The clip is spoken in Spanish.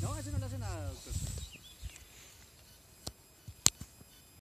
No, eso no le hace nada, doctor.